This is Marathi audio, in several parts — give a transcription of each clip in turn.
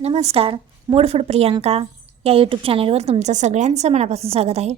नमस्कार मूड फूड प्रियांका या यूट्यूब चॅनलवर तुमचं सगळ्यांचं मनापासून स्वागत आहे.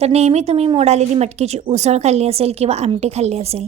तर नेहमी तुम्ही मोड आलेली मटकीची उसळ खाल्ली असेल किंवा आमटी खाल्ली असेल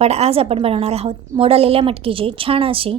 पण आज आपण बनवणार आहोत मोड आलेल्या मटकीची छान अशी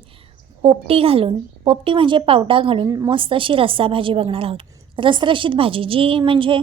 पोपटी घालून पोपटी म्हणजे पावटा घालून मस्त अशी रस्सा भाजी बघणार आहोत. रसरशीत भाजी जी म्हणजे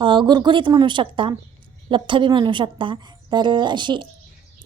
गुरगुरीत म्हणू शकता लपथबी म्हणू शकता तर अशी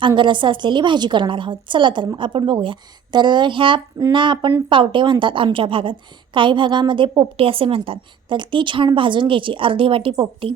अंगरस असलेली भाजी करणार आहोत. चला तर मग आपण बघूया. तर ह्या ना आपण पावटे म्हणतात आमच्या भागात. काही भागामध्ये पोपटी असे म्हणतात. तर ती छान भाजून घ्यायची. अर्धी वाटी पोपटी.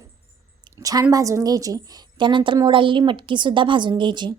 छान भाजून घ्यायची. त्यानंतर मोड आलेली मटकीसुद्धा भाजून घ्यायची.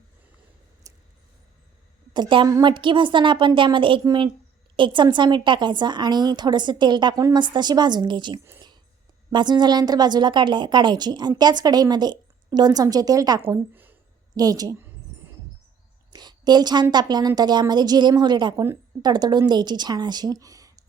तर त्या मटकी भाजताना आपण त्यामध्ये एक मीठ एक चमचा मीठ टाकायचा आणि थोडंसं तेल टाकून मस्त अशी भाजून घ्यायची. भाजून झाल्यानंतर बाजूला काढल्या काढायची आणि त्याच कढईमध्ये दोन चमचे तेल टाकून घ्यायचे. तेल छान तापल्यानंतर यामध्ये जिरे मोहरी टाकून तडतडून द्यायची छान अशी.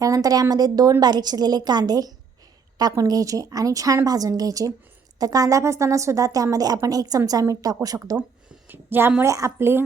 त्यानंतर यामध्ये दोन बारीक चिरलेले कांदे टाकून घ्यायचे आणि छान भाजून घ्यायचे. तर कांदा भाजतानासुद्धा त्यामध्ये आपण एक चमचा मीठ टाकू शकतो ज्यामुळे आपली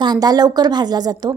कांदा लवकर भाजला जातो.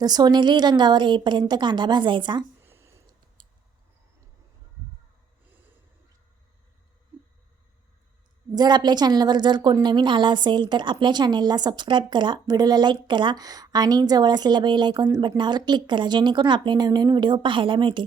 तर सोनेरी रंगावर येईपर्यंत कांदा भाजायचा. जर आपल्या चॅनलवर जर कोण नवीन आला असेल तर आपल्या चॅनलला सबस्क्राईब करा व्हिडिओला लाईक करा आणि जवळ असलेल्या बेल आयकॉन बटनावर क्लिक करा जेणेकरून आपले नवनवीन व्हिडिओ पाहायला मिळतील.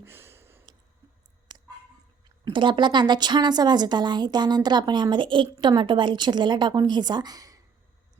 तर आपला कांदा छान असा भाजत आला आहे. त्यानंतर आपण यामध्ये एक टोमॅटो बारीक शिरलेला टाकून घ्यायचा.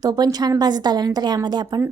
तो पण छान भाजत आल्यानंतर यामध्ये आपण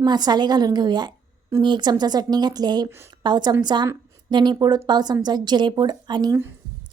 मसाले घालून घेऊया. मी एक चमचा चटणी घातली आहे पाव चमचा धणेपूड पाव चमचा जिरेपूड आणि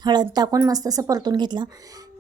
हळद टाकून मस्त असं परतून घेतलं.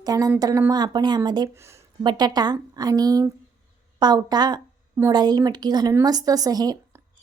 त्यानंतर मग आपण ह्यामध्ये बटाटा आणि पावटा मोडालेली मटकी घालून मस्त असं हे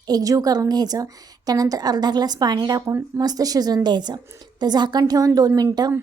एकजीव करून घ्यायचं. त्यानंतर अर्धा ग्लास पाणी टाकून मस्त शिजून द्यायचं. तर झाकण ठेवून दोन मिनटं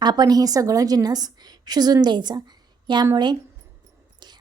आपण हे सगळं जिन्नस शिजून द्यायचं. यामुळे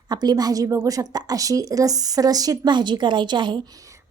आपली भाजी बघू शकता अशी रसरशीत भाजी करायची आहे.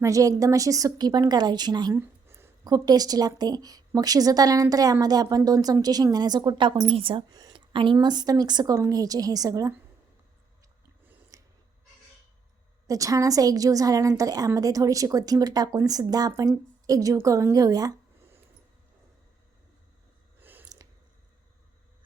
म्हणजे एकदम अशी सुक्की पण करायची नाही. खूप टेस्टी लागते. मग शिजत आल्यानंतर यामध्ये आपण दोन चमचे शेंगदाण्याचं कूट टाकून घ्यायचं आणि मस्त मिक्स करून घ्यायचे हे सगळं. तर छान असं एकजीव झाल्यानंतर यामध्ये थोडीशी कोथिंबीर टाकून सुद्धा आपण एकजीव करून घेऊया.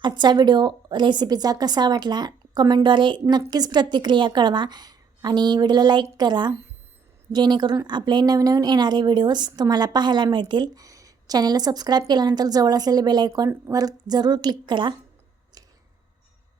आजचा व्हिडिओ रेसिपीचा कसा वाटला कमेंटद्वारे नक्कीच प्रतिक्रिया कळवा आणि व्हिडिओला लाईक करा जेणेकरून आपले नवीन नवीन येणारे व्हिडिओज तुम्हाला पाहायला मिळतील. चॅनलला सबस्क्राईब केल्यानंतर जवळ असलेले बेल आयकॉनवर जरूर क्लिक करा.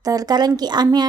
तर कारण की आम्ही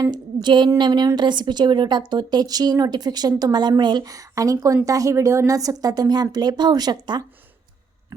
जे नवीन नवीन रेसिपीचे व्हिडिओ टाकतो त्याची नोटिफिकेशन तुम्हाला मिळेल आणि कोणताही व्हिडिओ न चुकता तुम्ही आपले पाहू शकता.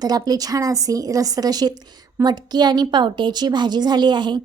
तर आपली छान अशी रसरशीत मटकी आणि पावट्याची भाजी झाली आहे.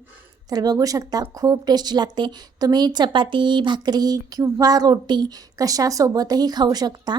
तर बघू शकता खूप टेस्टी लागते. तुम्ही चपाती भाकरी किंवा रोटी कशासोबतही खाऊ शकता.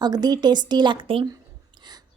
अगदी टेस्टी लागते.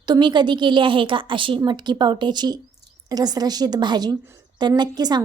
तुम्ही कधी केली आहे का अशी मटकी पावट्याची रसरशीत भाजी? तर नक्की सांगू